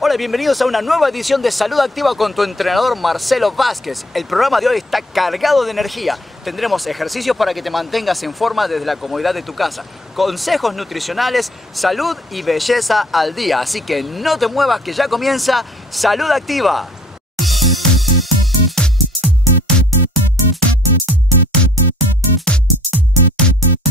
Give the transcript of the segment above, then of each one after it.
Hola, bienvenidos a una nueva edición de Salud Activa con tu entrenador Marcelo Vázquez. El programa de hoy está cargado de energía. Tendremos ejercicios para que te mantengas en forma desde la comodidad de tu casa, consejos nutricionales, salud y belleza al día. Así que no te muevas que ya comienza Salud Activa.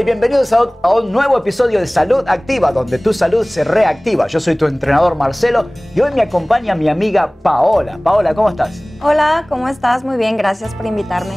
Y bienvenidos a, un nuevo episodio de Salud Activa, donde tu salud se reactiva. Yo soy tu entrenador Marcelo y hoy me acompaña mi amiga Paola. Paola, ¿cómo estás? Hola, ¿cómo estás? Muy bien, gracias por invitarme.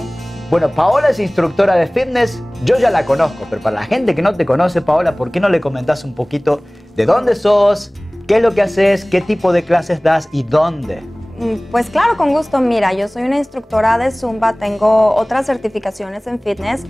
Bueno, Paola es instructora de fitness, yo ya la conozco, pero para la gente que no te conoce, Paola, ¿por qué no le comentas un poquito de dónde sos, qué es lo que haces, qué tipo de clases das y dónde? Mm, pues claro, con gusto. Mira, yo soy una instructora de Zumba, tengo otras certificaciones en fitness,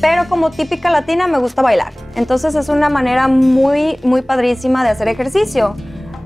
pero como típica latina me gusta bailar. Entonces es una manera muy, muy padrísima de hacer ejercicio.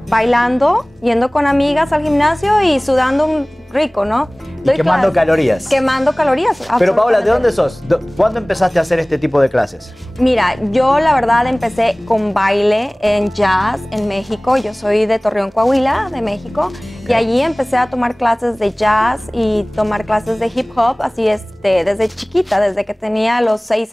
Bailando, yendo con amigas al gimnasio y sudando un rico, ¿no? quemando calorías. Quemando calorías. Pero Paola, ¿de dónde sos? ¿Cuándo empezaste a hacer este tipo de clases? Mira, yo la verdad empecé con baile en jazz en México. Yo soy de Torreón, Coahuila, de México. Y allí empecé a tomar clases de jazz y tomar clases de hip hop, así este, desde chiquita, desde que tenía los 6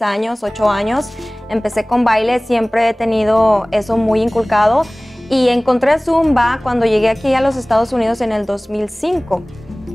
años, 8 años. Empecé con baile, siempre he tenido eso muy inculcado. Y encontré Zumba cuando llegué aquí a los Estados Unidos en el 2005.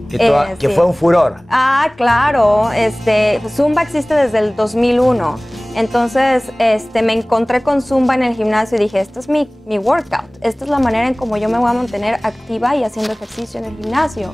Que, eh, fue un furor. Ah, claro. Este, Zumba existe desde el 2001. Entonces, este, me encontré con Zumba en el gimnasio y dije, esto es mi, mi workout. Esta es la manera en cómo yo me voy a mantener activa y haciendo ejercicio en el gimnasio.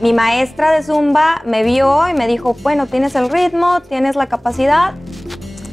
Mi maestra de Zumba me vio y me dijo, bueno, tienes el ritmo, tienes la capacidad,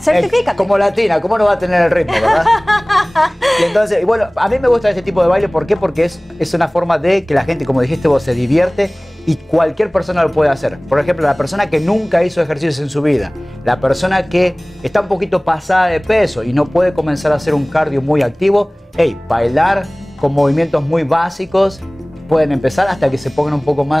certifícate. como latina, ¿cómo no va a tener el ritmo, verdad? y entonces, bueno, a mí me gusta este tipo de baile, ¿por qué? Porque es, es una forma de que la gente, como dijiste vos, se divierte y cualquier persona lo puede hacer. Por ejemplo, la persona que nunca hizo ejercicios en su vida, la persona que está un poquito pasada de peso y no puede comenzar a hacer un cardio muy activo, hey, bailar con movimientos muy básicos, pueden empezar hasta que se pongan un poco más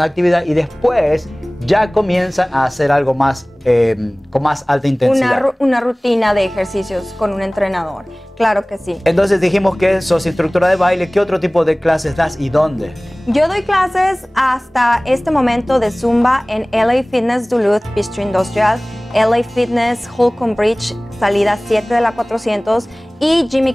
de actividad y después ya comienzan a hacer algo más em, con más alta intensidad. Una, una, rutina de ejercicios con un entrenador, claro que sí. Entonces dijimos que sos instructora de baile, ¿qué otro tipo de clases das y dónde? Yo doy clases hasta este momento de Zumba en LA Fitness Duluth Bistro Industrial, LA Fitness Holcomb Bridge, salida 7 de la 400 y Jimmy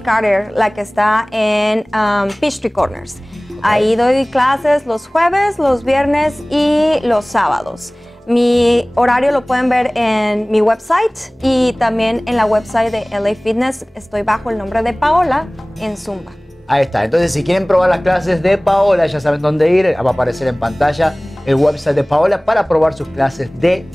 Carter, la que está en um, Peachtree Corners. Ahí doy clases los jueves, los viernes y los sábados. Mi horario lo pueden ver en mi website y también en la website de LA Fitness. Estoy bajo el nombre de Paola en Zumba. Ahí está. Entonces, si quieren probar las clases de Paola, ya saben dónde ir. Va a aparecer en pantalla el website de Paola para probar sus clases de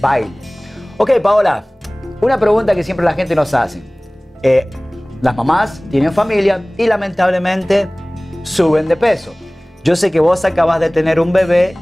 baile. Ok, Paola, una pregunta que siempre la gente nos hace. Eh, las mamás tienen familia y lamentablemente suben de peso. Yo sé que vos acabas de tener un bebé,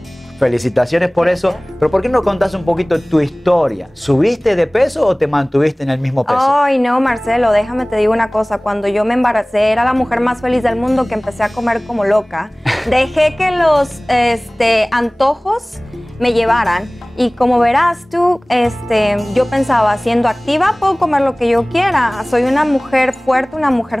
felicitaciones por eso, pero ¿por qué no contás un poquito tu historia? ¿Subiste de peso o te mantuviste en el mismo peso? Ay, no, Marcelo, déjame te digo una cosa. Cuando yo me embaracé, era la mujer más feliz del mundo que empecé a comer como loca. Dejé que los este, antojos me llevaran. Y como verás tú, este, yo pensaba, siendo activa, puedo comer lo que yo quiera. Soy una mujer fuerte, una mujer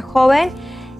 joven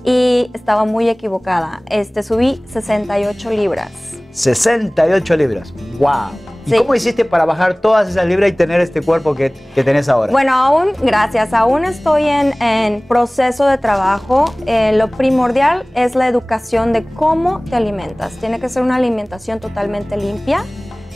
y estaba muy equivocada. Este, subí 68 libras. 68 libras. ¡Wow! ¿Y cómo hiciste para bajar todas esas libras y tener este cuerpo que, que tenés ahora? Bueno, aún, gracias, aún estoy en, en proceso de trabajo. Eh, lo primordial es la educación de cómo te alimentas. Tiene que ser una alimentación totalmente limpia.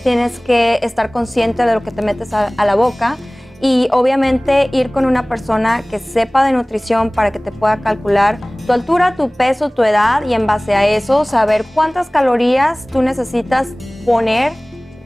Tienes que estar consciente de lo que te metes a, a la boca y obviamente ir con una persona que sepa de nutrición para que te pueda calcular tu altura, tu peso, tu edad y en base a eso saber cuántas calorías tú necesitas poner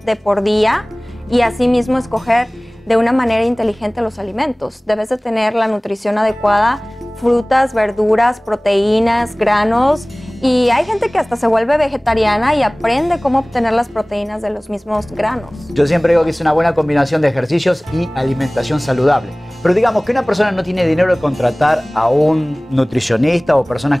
de por día y asimismo escoger de una manera inteligente los alimentos. Debes de tener la nutrición adecuada, frutas, verduras, proteínas, granos y hay gente que hasta se vuelve vegetariana y aprende cómo obtener las proteínas de los mismos granos. Yo siempre digo que es una buena combinación de ejercicios y alimentación saludable. Pero digamos que una persona no tiene dinero de contratar a un nutricionista o personas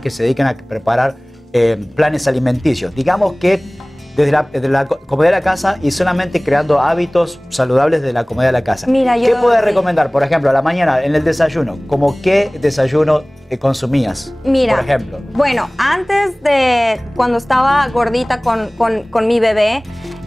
que se dedican a preparar eh, planes alimenticios. Digamos que desde la, desde la co- comodidad de la casa y solamente creando hábitos saludables de la comodidad de la casa. Mira, ¿Qué puedes sí. recomendar, por ejemplo, a la mañana en el desayuno? ¿Como qué desayuno eh, consumías? Mira, Por ejemplo. bueno, antes de cuando estaba gordita con, con- con mi bebé,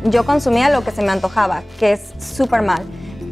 yo consumía lo que se me antojaba, que es súper mal.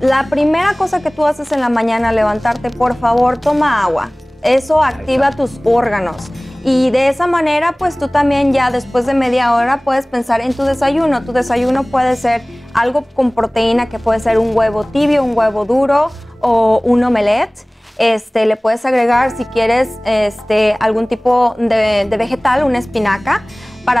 La primera cosa que tú haces en la mañana, levantarte, por favor, toma agua. Eso activa tus órganos. Y de esa manera, pues tú también ya después de media hora puedes pensar en tu desayuno. Tu desayuno puede ser algo con proteína, que puede ser un huevo tibio, un huevo duro o un omelette. Este, le puedes agregar, si quieres, este, algún tipo de, de vegetal, una espinaca, para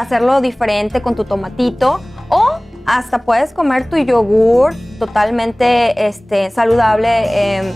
hacerlo diferente con tu tomatito. O hasta puedes comer tu yogur totalmente este, saludable. eh,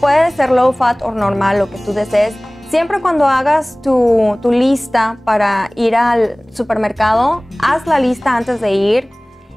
puede ser low fat o normal, lo que tú desees. Siempre cuando hagas tu, lista para ir al supermercado, haz la lista antes de ir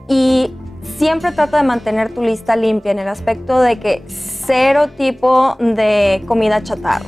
y siempre trata de mantener tu lista limpia en el aspecto de que cero tipo de comida chatarra.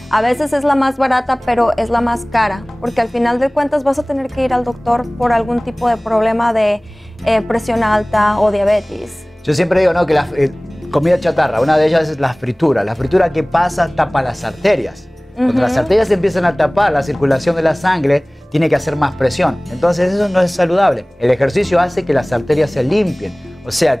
A veces es la más barata, pero es la más cara, porque al final de cuentas vas a tener que ir al doctor por algún tipo de problema de eh, presión alta o diabetes. Yo siempre digo, ¿no? Que la eh, comida chatarra, una de ellas es la fritura. La fritura que pasa tapa las arterias. Cuando las arterias se empiezan a tapar, la circulación de la sangre tiene que hacer más presión. Entonces eso no es saludable. El ejercicio hace que las arterias se limpien. O sea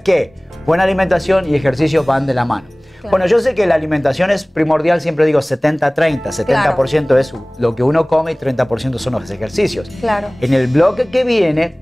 que buena alimentación y ejercicio van de la mano. Claro. Bueno, yo sé que la alimentación es primordial, siempre digo 70-30. 70% es lo que uno come y 30% son los ejercicios. Claro. En el bloque que viene,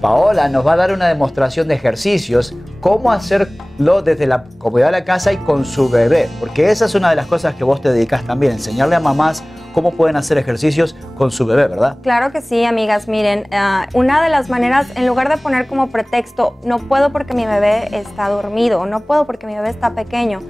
Paola nos va a dar una demostración de ejercicios, cómo hacerlo desde la comodidad de la casa y con su bebé, porque esa es una de las cosas que vos te dedicas también, enseñarle a mamás cómo pueden hacer ejercicios con su bebé, ¿verdad? Claro que sí, amigas. Miren, ah, una de las maneras, en lugar de poner como pretexto, no puedo porque mi bebé está dormido, no puedo porque mi bebé está pequeño,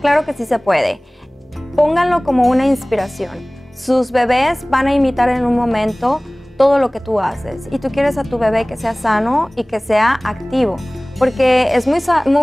claro que sí se puede. Pónganlo como una inspiración. Sus bebés van a imitar en un momento todo lo que tú haces y tú quieres a tu bebé que sea sano y que sea activo. Porque es muy,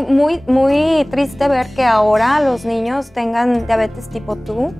muy, muy triste ver que ahora los niños tengan diabetes tipo 2,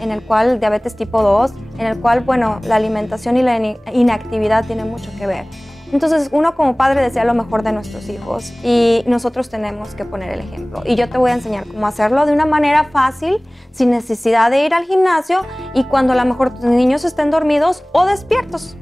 en el cual diabetes tipo 2, en el cual, bueno, la alimentación y la inactividad tienen mucho que ver. Entonces, uno como padre desea lo mejor de nuestros hijos y nosotros tenemos que poner el ejemplo. Y yo te voy a enseñar cómo hacerlo de una manera fácil, sin necesidad de ir al gimnasio y cuando a lo mejor tus niños estén dormidos o despiertos.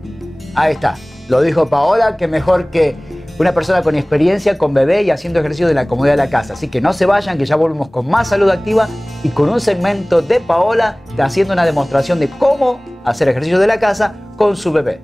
Ahí está, lo dijo Paola, que mejor que una persona con experiencia, con bebé y haciendo ejercicio de la comodidad de la casa. Así que no se vayan, que ya volvemos con más salud activa y con un segmento de Paola haciendo una demostración de cómo hacer ejercicio de la casa con su bebé.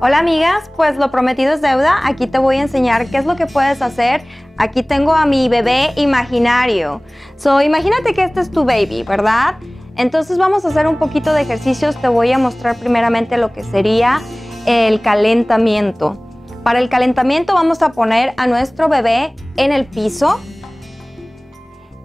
Hola amigas, pues lo prometido es deuda. Aquí te voy a enseñar qué es lo que puedes hacer. Aquí tengo a mi bebé imaginario. So, imagínate que este es tu baby, ¿verdad? Entonces vamos a hacer un poquito de ejercicios. Te voy a mostrar primeramente lo que sería el calentamiento. Para el calentamiento vamos a poner a nuestro bebé en el piso.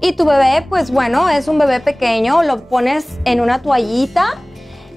Y tu bebé, pues bueno, es un bebé pequeño, lo pones en una toallita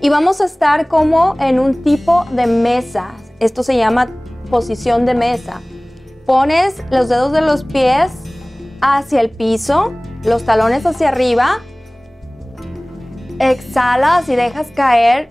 y vamos a estar como en un tipo de mesa. Esto se llama posición de mesa. Pones los dedos de los pies hacia el piso, los talones hacia arriba. Exhalas y dejas caer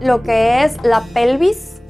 lo que es la pelvis.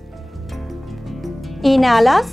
Inhalas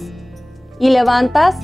y levantas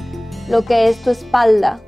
lo que es tu espalda.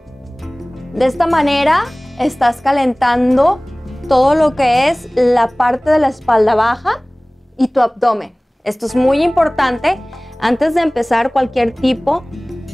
De esta manera estás calentando todo lo que es la parte de la espalda baja y tu abdomen. Esto es muy importante antes de empezar cualquier tipo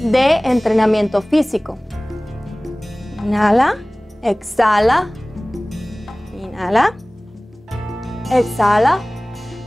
de entrenamiento físico. Inhala, exhala, inhala, exhala.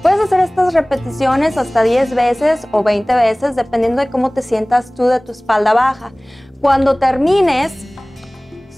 Puedes hacer estas repeticiones hasta 10 veces o 20 veces dependiendo de cómo te sientas tú de tu espalda baja. Cuando termines,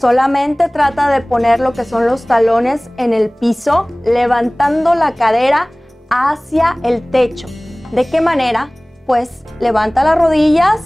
Solamente trata de poner lo que son los talones en el piso, levantando la cadera hacia el techo. ¿De qué manera? Pues levanta las rodillas,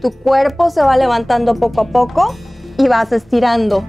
tu cuerpo se va levantando poco a poco y vas estirando.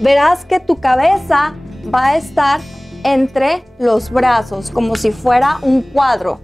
Verás que tu cabeza va a estar entre los brazos, como si fuera un cuadro.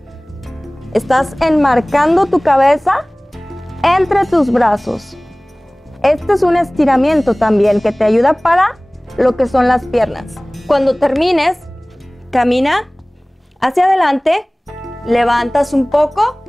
Estás enmarcando tu cabeza entre tus brazos. Este es un estiramiento también que te ayuda para lo que son las piernas. Cuando termines, camina hacia adelante, levantas un poco,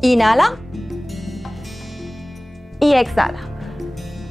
inhala y exhala.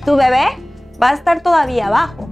Tu bebé va a estar todavía abajo.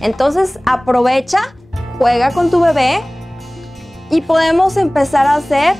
Entonces aprovecha, juega con tu bebé y podemos empezar a hacer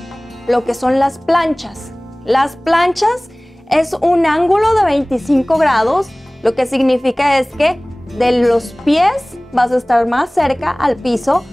lo que son las planchas. Las planchas es un ángulo de 25 grados, lo que significa es que de los pies vas a estar más cerca al piso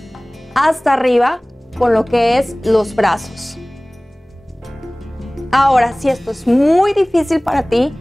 hasta arriba con lo que es los brazos. Ahora, si esto es muy difícil para ti,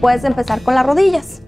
puedes empezar con las rodillas.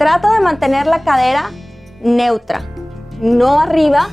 Trata de mantener la cadera neutra, no arriba,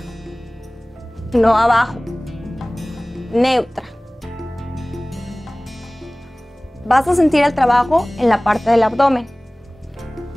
no abajo, neutra. Vas a sentir el trabajo en la parte del abdomen.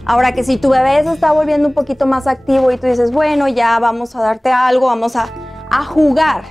Ahora que si tu bebé se está volviendo un poquito más activo y tú dices, bueno, ya vamos a darte algo, vamos a, a jugar.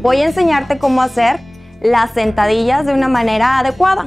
Voy a enseñarte cómo hacer las sentadillas de una manera adecuada.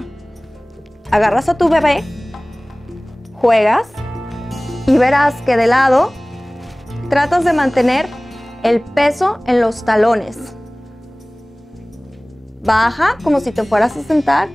Agarras a tu bebé, juegas y verás que de lado tratas de mantener el peso en los talones. Baja como si te fueras a sentar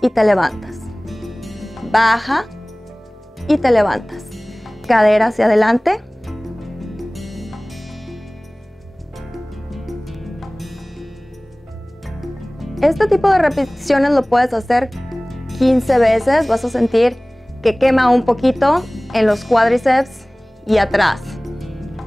y te levantas. Baja y te levantas. Cadera hacia adelante. Este tipo de repeticiones lo puedes hacer 15 veces. Vas a sentir que quema un poquito en los cuádriceps y atrás.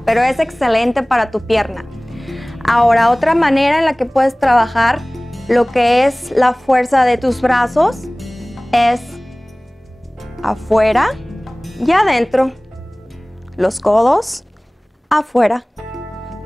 Pero es excelente para tu pierna. Ahora, otra manera en la que puedes trabajar lo que es la fuerza de tus brazos es afuera y adentro. Los codos afuera.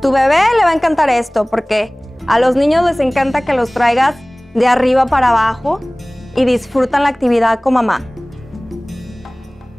Tu bebé le va a encantar esto porque a los niños les encanta que los traigas de arriba para abajo y disfrutan la actividad con mamá.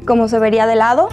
Como se vería de lado.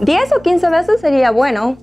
¿10 o 15 veces sería bueno?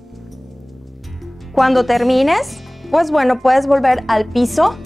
Cuando termines, pues bueno, puedes volver al piso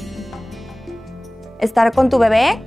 estar con tu bebé.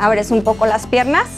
Abres un poco las piernas.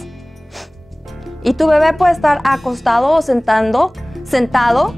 Y tu bebé puede estar acostado o sentando, sentado,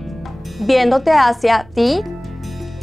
viéndote hacia ti.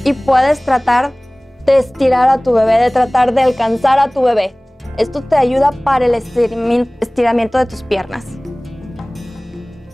Y puedes tratar de estirar a tu bebé, de tratar de alcanzar a tu bebé. Esto te ayuda para el estiramiento de tus piernas.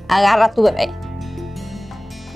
Agarra a tu bebé.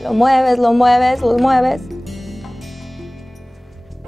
Lo mueves, lo mueves, lo mueves.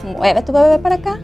Mueve tu bebé para acá.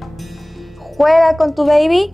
Juega con tu baby.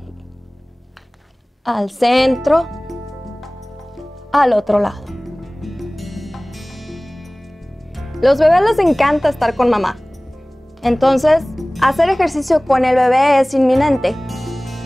Al centro. Al otro lado. Los bebés les encanta estar con mamá. Entonces, hacer ejercicio con el bebé es inminente.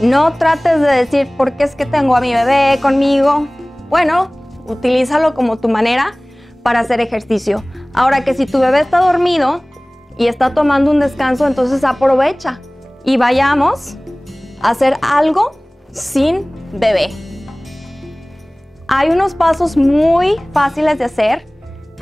No trates de decir, ¿por qué es que tengo a mi bebé conmigo? Bueno, utilízalo como tu manera para hacer ejercicio. Ahora que si tu bebé está dormido, y está tomando un descanso, entonces aprovecha y vayamos a hacer algo sin bebé. Hay unos pasos muy fáciles de hacer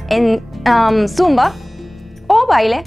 en um, zumba o baile.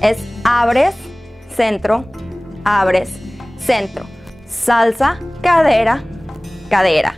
Es abres, centro, abres, centro. Salsa, cadera, cadera.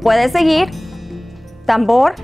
Puedes seguir. Tambor,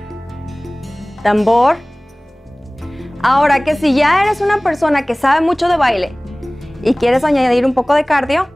tambor, Ahora que si ya eres una persona que sabe mucho de baile y quieres añadir un poco de cardio,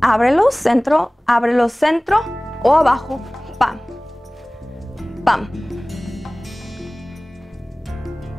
ábrelo centro, ábrelo centro o abajo, pam, pam.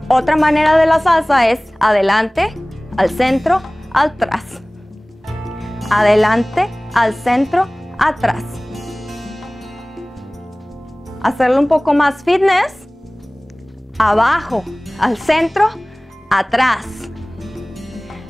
Otra manera de la salsa es adelante, al centro, atrás. Adelante, al centro, atrás. Hacerlo un poco más fitness, abajo, al centro, atrás,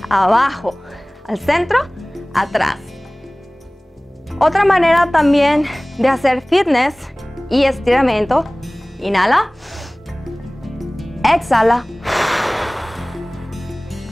abajo, al centro, atrás. Otra manera también de hacer fitness y estiramiento, inhala, exhala.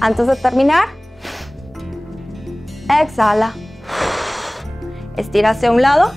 Antes de terminar, exhala. Estira hacia un lado,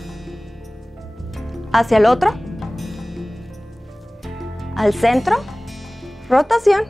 hacia el otro. al centro, rotación.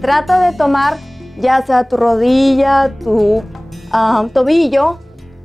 Trata de tomar ya sea tu rodilla, tu ah, tobillo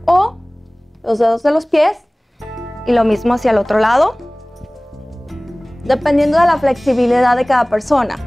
o los dedos de los pies y lo mismo hacia el otro lado, dependiendo de la flexibilidad de cada persona.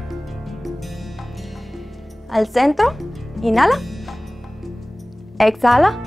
Al centro, inhala, exhala,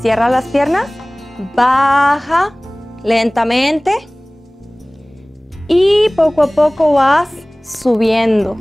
cierra las piernas, baja lentamente y poco a poco vas subiendo,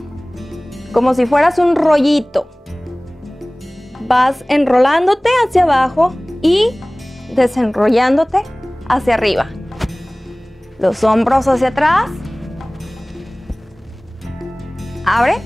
como si fueras un rollito. Vas enrolándote hacia abajo y desenrollándote hacia arriba. Los hombros hacia atrás. Abre.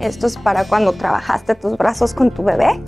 Esto es para cuando trabajaste tus brazos con tu bebé.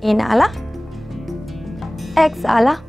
Inhala. Exhala.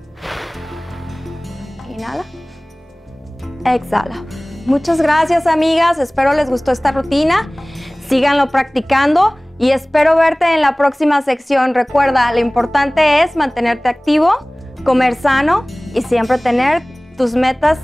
Inhala. Exhala. Muchas gracias amigas, espero les gustó esta rutina. Síganlo practicando y espero verte en la próxima sección. Recuerda, lo importante es mantenerte activo, comer sano y siempre tener tus metas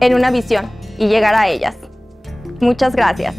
en una visión y llegar a ellas. Muchas gracias.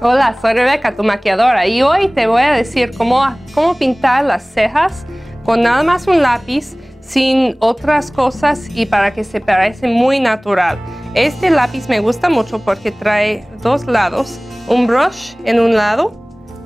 Hola, soy Rebeca, tu maquilladora, y hoy te voy a decir cómo, cómo pintar las cejas con nada más un lápiz sin otras cosas y para que se parezca muy natural. Este lápiz me gusta mucho porque trae dos lados, un brush en un lado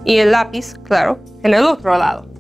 y el lápiz, claro, en el otro lado.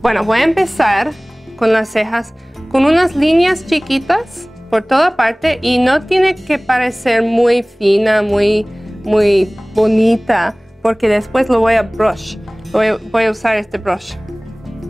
Bueno, voy a empezar con las cejas con unas líneas chiquitas por toda parte y no tiene que parecer muy fina, muy, muy bonita porque después lo voy a brush. Voy, voy a usar este brush.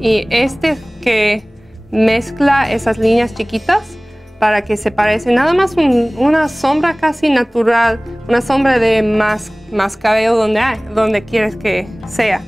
Y este que mezcla esas líneas chiquitas para que se parece nada más una sombra casi natural, una sombra de más, más cabello donde, hay, donde quieres que sea.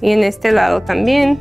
Y en este lado también.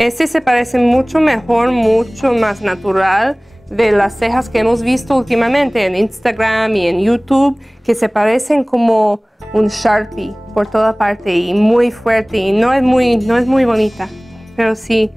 Este se parece mucho mejor, mucho más natural de las cejas que hemos visto últimamente en Instagram y en YouTube, que se parecen como un Sharpie por toda parte y muy fuerte y no es muy, no es muy bonita. Pero sí,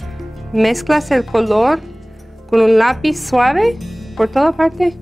mezclas el color con un lápiz suave por toda parte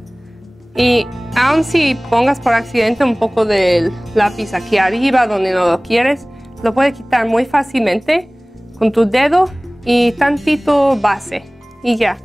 y aun si pongas por accidente un poco del lápiz aquí arriba donde no lo quieres, lo puedes quitar muy fácilmente con tu dedo y tantito base y ya.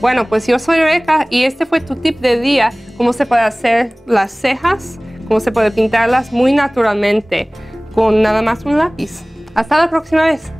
Bueno, pues yo soy Rebeca y este fue tu tip de día, cómo se puede hacer las cejas, cómo se puede pintarlas muy naturalmente con nada más un lápiz. Hasta la próxima vez.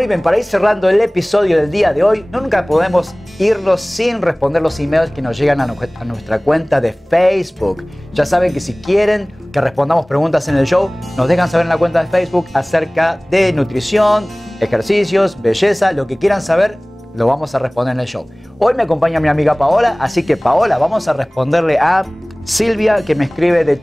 Bueno, Women, para ir cerrando el episodio del día de hoy, nunca podemos irnos sin responder los emails que nos llegan a, nuestra cuenta de Facebook. Ya saben que si quieren que respondamos preguntas en el show, nos dejan saber en la cuenta de Facebook acerca de nutrición, ejercicios, belleza, lo que quieran saber, lo vamos a responder en el show. Hoy me acompaña mi amiga Paola, así que Paola, vamos a responderle a Silvia que me escribe de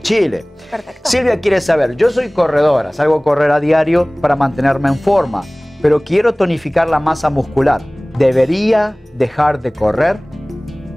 Chile. Perfecto. Silvia quiere saber, yo soy corredora, salgo a correr a diario para mantenerme en forma pero quiero tonificar la masa muscular. ¿Debería dejar de correr?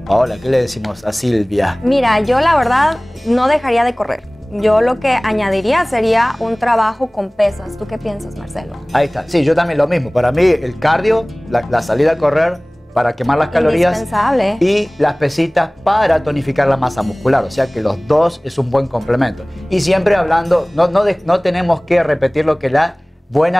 Hola, ¿qué le decimos a Silvia? Mira, yo la verdad no dejaría de correr. Yo lo que añadiría sería un trabajo con pesas. ¿Tú qué piensas, Marcelo? Ahí está. Sí, yo también lo mismo. Para mí, el cardio, la, salida a correr para quemar las calorías Indispensable. y las pesitas para tonificar la masa muscular. O sea que los dos es un buen complemento. Y siempre hablando, no, no, no tenemos que repetir lo que la buena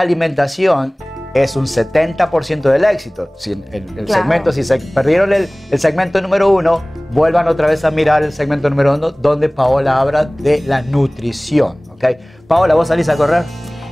alimentación es un 70% del éxito. Si el, segmento, si se perdieron el, segmento número uno, vuelvan otra vez a mirar el segmento número uno, donde Paola habla de la nutrición. ¿ok? Paola, ¿vos salís a correr?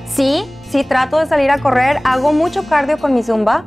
Sí, sí, trato de salir a correr. Hago mucho cardio con mi zumba.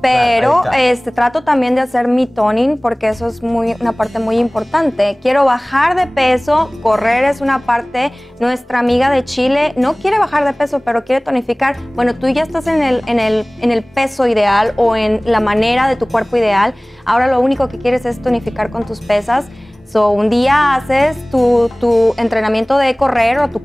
Pero este, trato también de hacer mi toning porque eso es muy, una parte muy importante. Quiero bajar de peso, correr es una parte. Nuestra amiga de Chile no quiere bajar de peso, pero quiere tonificar. Bueno, tú ya estás en el, en el, en el peso ideal o en la manera de tu cuerpo ideal. Ahora lo único que quieres es tonificar con tus pesas. So, un día haces tu, tu, entrenamiento de correr o tu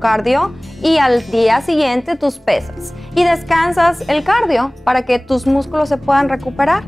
cardio y al día siguiente tus pesas. Y descansas el cardio para que tus músculos se puedan recuperar.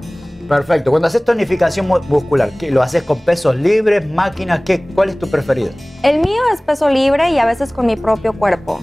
Perfecto. Cuando haces tonificación mu- muscular, ¿qué, ¿lo haces con pesos libres, máquinas? ¿qué, ¿Cuál es tu preferido? El mío es peso libre y a veces con mi propio cuerpo.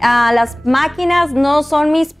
Ah, las máquinas no son mis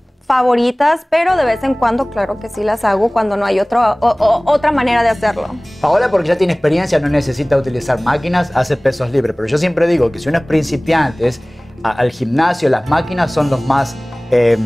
favoritas, pero de vez en cuando, claro que sí las hago cuando no hay otro, o- o- otra manera de hacerlo. Paola, porque ya tiene experiencia, no necesita utilizar máquinas, hace pesos libres. Pero yo siempre digo que si uno es principiante, es a- al gimnasio, las máquinas son los más... eh,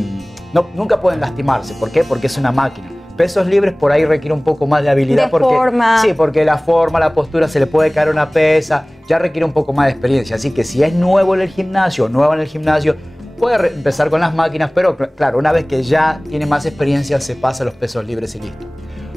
no, nunca pueden lastimarse. ¿Por qué? Porque es una máquina. Pesos libres por ahí requiere un poco más de habilidad. De porque, forma. Sí, porque la forma, la postura, se le puede caer una pesa, ya requiere un poco más de experiencia. Así que si es nuevo en el gimnasio, nuevo en el gimnasio, puede empezar con las máquinas, pero cl- claro, una vez que ya tiene más experiencia, se pasa a los pesos libres y listo.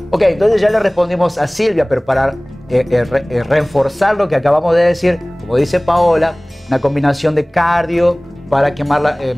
Ok, entonces ya le respondimos a Silvia, pero para eh, eh, re- eh, reforzar lo que acabamos de decir, como dice Paola, una combinación de cardio para quemar la, em,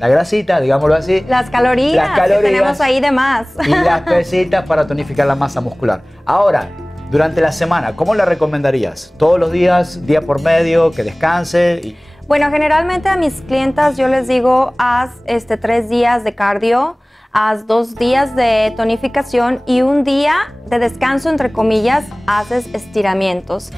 la grasita, digámoslo así, Las calorías, Las calorías. que tenemos ahí de más. y las pesitas para tonificar la masa muscular. Ahora, durante la semana, ¿cómo la recomendarías? ¿Todos los días, día por medio, que descanse? Y- Bueno, generalmente a mis clientas yo les digo, haz este, tres días de cardio, haz dos días de tonificación y un día de descanso, entre comillas, haces estiramientos.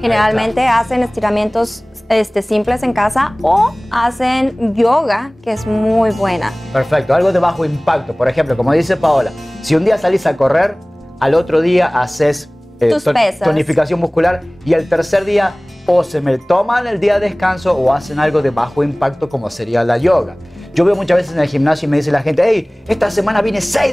Generalmente hacen estiramientos este, simples en casa o hacen yoga, que es muy buena. Perfecto, algo de bajo impacto. Por ejemplo, como dice Paola, si un día salís a correr, al otro día haces eh, Tus pesas. tonificación muscular y el tercer día o se me toman el día de descanso o hacen algo de bajo impacto como sería la yoga. Yo veo muchas veces en el gimnasio y me dice la gente, hey, esta semana vine seis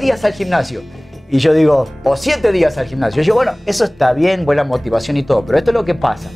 días al gimnasio. Y yo digo, o siete días al gimnasio. Yo, bueno, eso está bien, buena motivación y todo, pero esto es lo que pasa.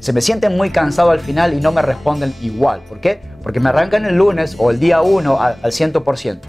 Se me sienten muy cansado al final y no me responden igual. ¿Por qué? Porque me arrancan el lunes o el día 1 al al 100%.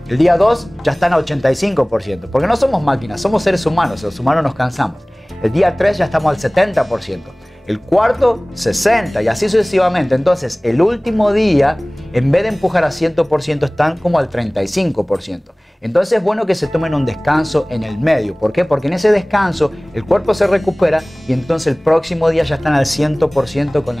El día 2 ya están a 85%. Porque no somos máquinas, somos seres humanos. Los humanos nos cansamos. El día 3 ya estamos al 70%. El cuarto, 60% y así sucesivamente. Entonces, el último día, en vez de empujar a 100%, están como al 35%. Entonces es bueno que se tomen un descanso en el medio. ¿Por qué? Porque en ese descanso el cuerpo se recupera y entonces el próximo día ya están al 100% con la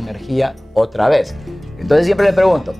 energía otra vez. Entonces siempre le pregunto,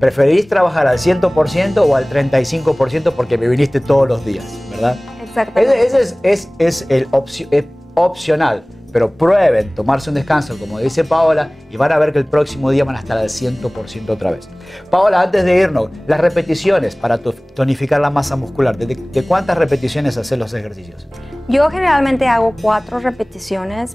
¿preferís trabajar al 100% o al 35% porque me viniste todos los días? ¿Verdad? Exactamente. Ese, es, es- es el opcio- es opcional, pero prueben tomarse un descanso, como dice Paola, y van a ver que el próximo día van a estar al 100% otra vez. Paola, antes de irnos, las repeticiones para to- tonificar la masa muscular, ¿de, de cuántas repeticiones haces los ejercicios? Yo generalmente hago cuatro repeticiones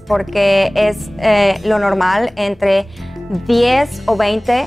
porque es eh, lo normal entre 10 o 20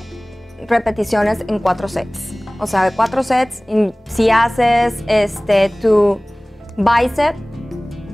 repeticiones en cuatro sets. O sea, cuatro sets, si haces este, tu bicep,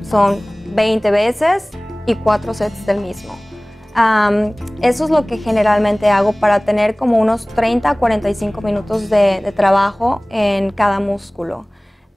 son 20 veces y cuatro sets del mismo. Eso es lo que generalmente hago para tener como unos 30 a 45 minutos de, de trabajo en cada músculo.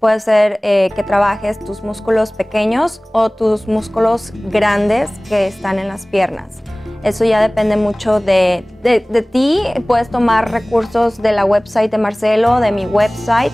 Puede ser eh, que trabajes tus músculos pequeños o tus músculos grandes que están en las piernas. Eso ya depende mucho de, de- de ti. Puedes tomar recursos de la website de Marcelo, de mi website,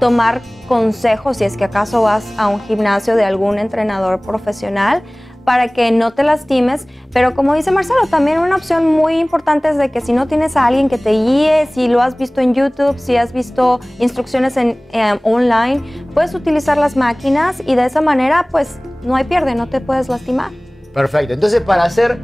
tomar consejos si es que acaso vas a un gimnasio de algún entrenador profesional para que no te lastimes. Pero como dice Marcelo, también una opción muy importante es de que si no tienes a alguien que te guíe, si lo has visto en YouTube, si has visto instrucciones en, em, online, puedes utilizar las máquinas y de esa manera pues no hay pierde, no te puedes lastimar. Perfecto. Entonces, para hacer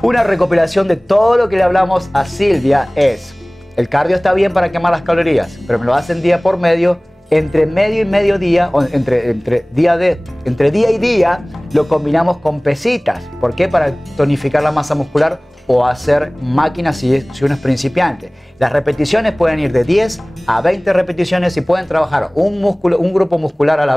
una recopilación de todo lo que le hablamos a Silvia es, el cardio está bien para quemar las calorías, pero me lo hacen día por medio, entre medio y medio día, o entre, entre, día de, entre día y día, lo combinamos con pesitas. ¿Por qué? Para tonificar la masa muscular o hacer máquinas si, si uno es principiante. Las repeticiones pueden ir de 10 a 20 repeticiones y pueden trabajar un, músculo, un grupo muscular a la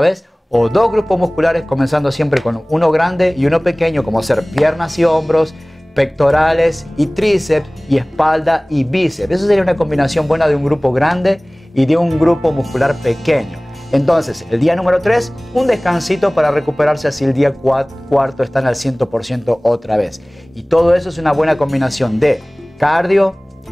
vez o dos grupos musculares, comenzando siempre con uno grande y uno pequeño, como ser piernas y hombros, pectorales y tríceps y espalda y bíceps. Eso sería una combinación buena de un grupo grande y de un grupo muscular pequeño. Entonces, el día número 3, un descansito para recuperarse así el día cua- cuarto están al 100% otra vez. Y todo eso es una buena combinación de cardio,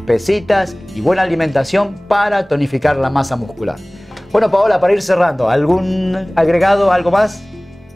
pesitas y buena alimentación para tonificar la masa muscular. Bueno, Paola, para ir cerrando, ¿algún agregado, algo más?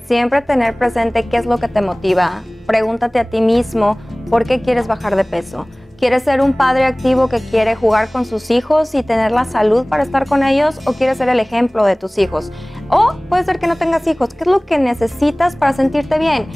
Siempre tener presente qué es lo que te motiva. Pregúntate a ti mismo por qué quieres bajar de peso. ¿Quieres ser un padre activo que quiere jugar con sus hijos y tener la salud para estar con ellos? ¿O quieres ser el ejemplo de tus hijos? O puede ser que no tengas hijos. ¿Qué es lo que necesitas para sentirte bien?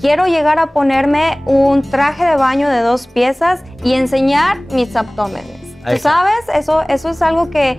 Quiero llegar a ponerme un traje de baño de dos piezas y enseñar mis abdómenes. ¿Tú sabes? Eso, eso es algo que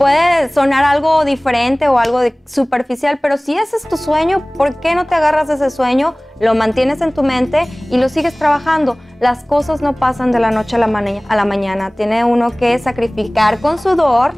puede sonar algo diferente o algo superficial, pero si ese es tu sueño, ¿por qué no te agarras de ese sueño, lo mantienes en tu mente y lo sigues trabajando? Las cosas no pasan de la noche a la, maña- a la mañana. Tiene uno que sacrificar con sudor,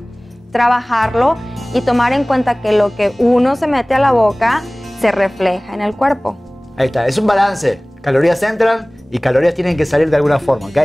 trabajarlo y tomar en cuenta que lo que uno se mete a la boca se refleja en el cuerpo. Ahí está, es un balance. Calorías entran y calorías tienen que salir de alguna forma, ¿ok?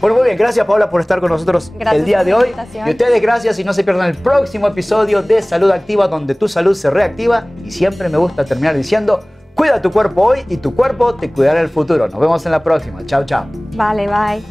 Bueno, muy bien, gracias Paola por estar con nosotros Gracias el día de hoy. Y ustedes gracias y no se pierdan el próximo episodio de Salud Activa donde tu salud se reactiva y siempre me gusta terminar diciendo, cuida tu cuerpo hoy y tu cuerpo te cuidará en el futuro. Nos vemos en la próxima. Chao, chao. Vale, bye.